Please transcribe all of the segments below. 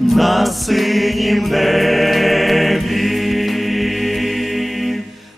на синім небі,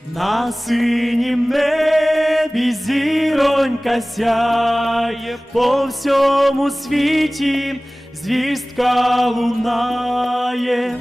На синім небі зіронька сяє, по всьому світі звістка лунає.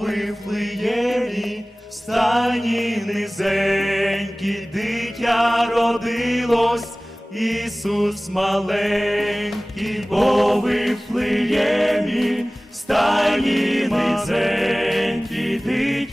Вифлеємі, в стані низенький, дитя родилось, Ісус маленький, бо в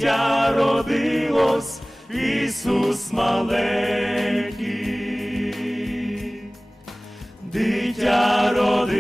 дитя родилось, Ісус маленький. Дитя родилось,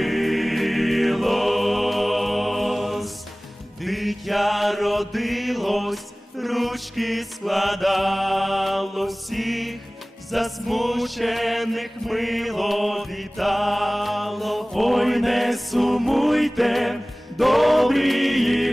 дитя родилось, ручки складало всіх, засмучених мило вітало. Ой, не сумуйте, добрі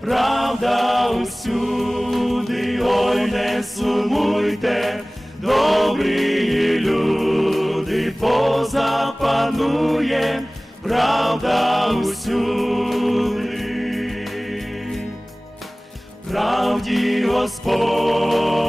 правда усюди, ой, не сумуйте, добрі люди, бо запанує правда усюди. Правді Господній,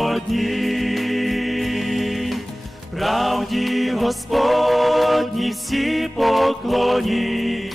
правді Господній, всі поклоніться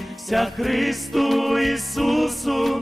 Христу Ісусу,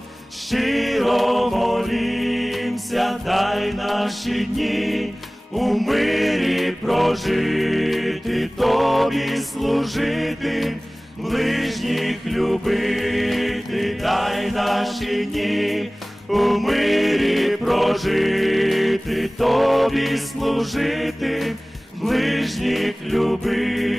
дай наші дні у мирі прожити, тобі служити, ближніх любити, дай наші дні у мирі прожити, тобі служити, ближніх любити.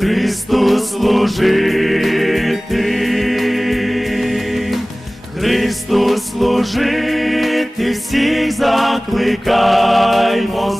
Христу служити, Христу служити, всіх закликаймо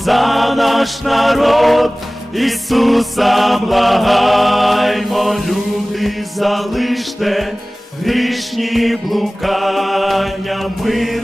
за наш народ, Ісуса благаймо, люди залиште грішні блукання, мир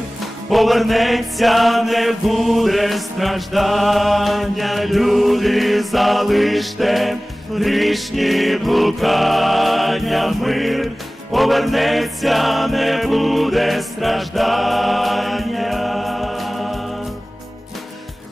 повернеться, не буде страждання, люди залиште грішні блукання, мир повернеться, не буде страждання.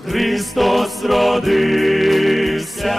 Христос родився,